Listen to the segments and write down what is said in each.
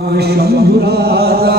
शंभुराजा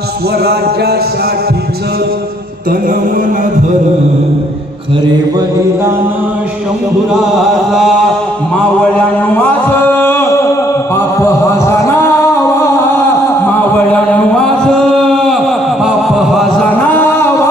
स्वराज्यासाठीच तन मन भर. खरे बलिदान शंभुराजा मावळ्यान माझ बाप हा जाणावा मावळ्यान माझ बाप हा जाणावा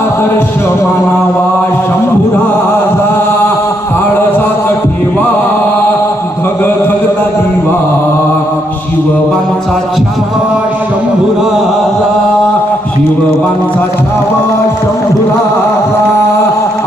आदर्श मानावा शंभुराजा. काळजात ठेवा धग धगता दिवा. शिवबांचा छावा शंभुराजा शिवबांचा छावा शंभुराजा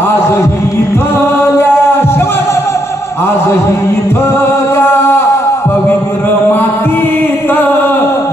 आजही इथल्या शबा- आजही इथल्या पवित्र मातीत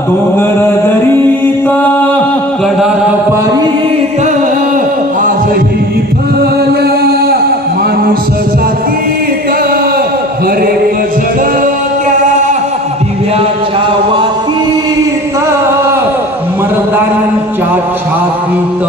डोंगर दरीत कडार परी दिव्याच्या वातीत मर्दांच्या छातीत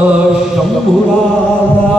शंभुराजा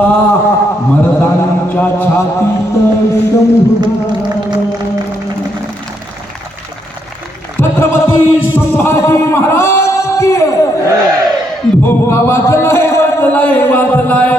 मर्दांच्या छातीत शंभुराजा छत्रपती संभाजी महाराज की भोगा वाचलाय वाचलाय वाजलाय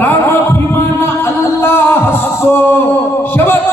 राम भीमान अल्लाह हसतो. शबत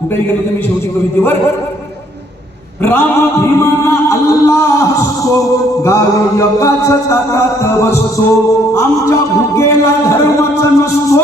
कुठेही गेलो तुम्ही शेवटी कवितेवर. राम भीमाना अल्लाह हसतो गावी एकाच ताटात बसतो. आमच्या भुकेला धर्मच नसतो.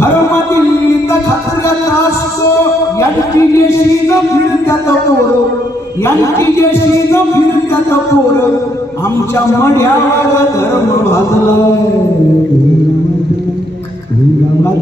धर्म दिल्लीत खात्यात असतो. यांची जेशी न फिरत्यात पोर. यांची जेशी न फिरत्यात पोर. आमच्या मढ्यावर धर्म भाजलाय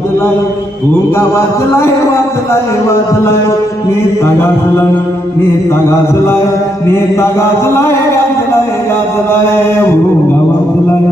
वाचलाय भोंगा वाचलाय वाचलाय वाचलाय नेता गाजलाय नेता गाजलाय नेता गाजलाय गाजलाय गाजलाय. भूंगा वाचलाय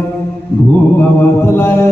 भूंगा वाचलाय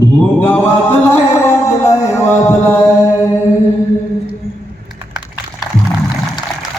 भूंगा वाचलाय वाचलाय वाचलाय